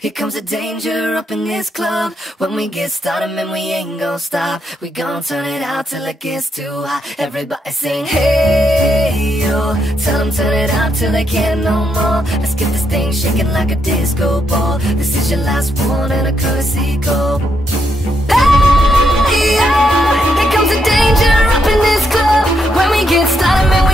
Here comes the danger up in this club. When we get started, man, we ain't gonna stop. We gon' turn it out till it gets too hot. Everybody sing, hey, yo. Tell them turn it out till they can't no more. Let's get this thing shaking like a disco ball. This is your last one in a club.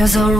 As a rule.